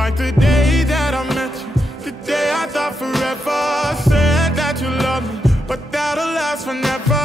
like the day that I met you. The day I thought forever. Said that you love me, but that'll last forever.